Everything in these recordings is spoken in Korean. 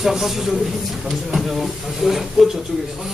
시작하시죠. 잠시만요. 꽃 저쪽에 있어.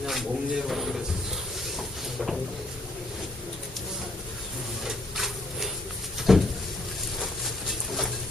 그냥 목례로 하겠습니다.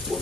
꽃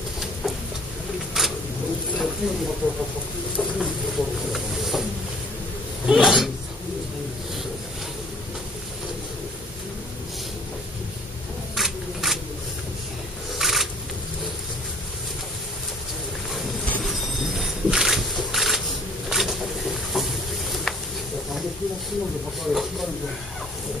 들이 하면서 하나하시죠.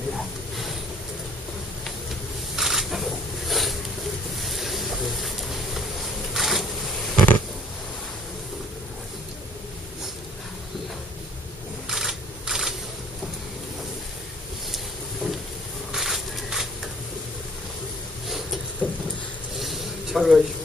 잘 가시오.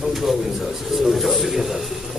성주하고 인사하세요. 성주 인사.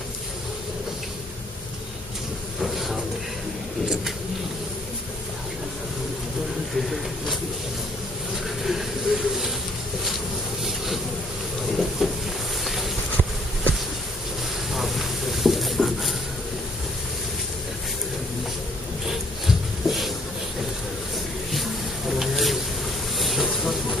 Сейчас посмотрим.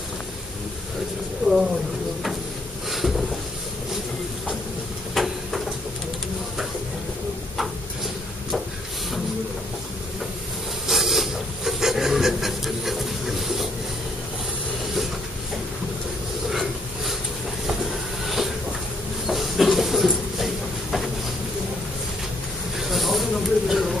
もう一度も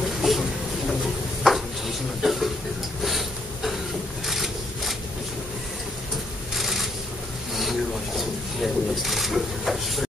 やってみます。